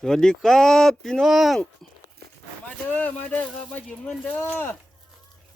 สวัสดีครับพี่น้อง มาเด้อมาเด้อครับมายืมเงินเด้อ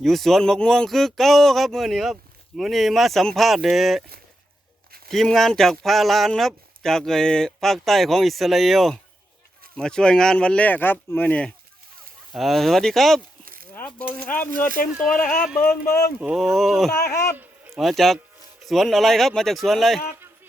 อยู่สวนมะม่วงคือเก้าครับมื่อนี้ครับมื่อนี้มาสัมภาษณ์เดทีมงานจากพาลานครับ จากไอ้ภาคใต้ของอิสราเอลมาช่วยงานวันแรกครับมื่อนี้เอ่อสวัสดีครับ ครับเบิ้งครับเหงื่อเต็มตัวเลยครับ เบิ้งเบิ้งโอ้มาครับมาจากสวนอะไรครับมาจากสวนอะไร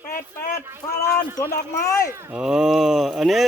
แปดแปดฟาลานสวนดอกไม้โอ้อันนี้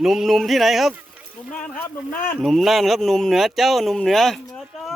หนุ่มหนุ่มที่ไหนครับหนุ่มน่านครับหนุ่มน่านหนุ่มน่านครับหนุ่มเหนือเจ้าหนุ่มเหนือเหนือเจ้า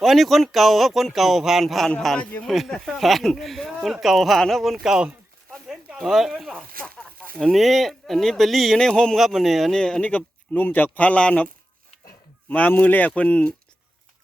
อ๋ออันนี้คนเก่าครับคนเก่าผ่านผ่านผ่านมายืมเงินเด้อผ่านยืมเงินเด้อคนเก่าผ่านครับคนเก่าคอนเทนต์เก่าเอ้ยยืมเงินเหรออันนี้อันนี้ไปรี่อยู่ในโฮมครับอันนี้ อันนี้ อันนี้กับหนุ่มจากพารานครับ มามือแรกเพิ่น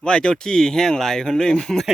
ไหว้เจ้าที่แห้งหลายเพิ่นเลยไม่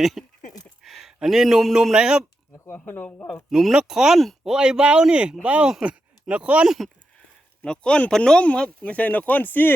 อันนี้หนุ่มหนุ่มไหนครับนครพนมครับหนุ่มนคร โอ้ไอ้เบานี่เบานคร นครพนมครับ ไม่ใช่นครซี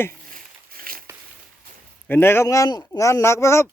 เป็นไงครับงานงานหนักไหมครับ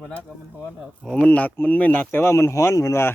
มันนักมันฮ้อนครับโอ้มันหนักมันไม่หนักแต่ว่ามันฮ้อนเพิ่นว่า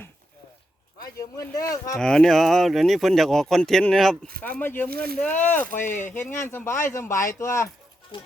มายืมเงินเด้อครับอ่าเนี่ยเอาเดี๋ยวนี้เพิ่นอยากออกคอนเทนต์นะครับครับมายืมเงินเด้อข่อยเฮ็ดงานสำบายสำบายตัว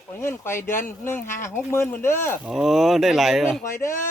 ข่อยเงินข่อยเดือนหนึ่งห้าหกหมื่นเหมือนเด้อโอ้ได้หลายเงิแล้วนข่อยเด้อ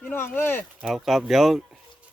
พี่น้องเอ้ยครับครับเดี๋ยว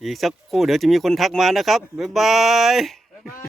อีกสักครู่เดี๋ยวจะมีคนทักมานะครับบ๊ายบายบ๊ายบาย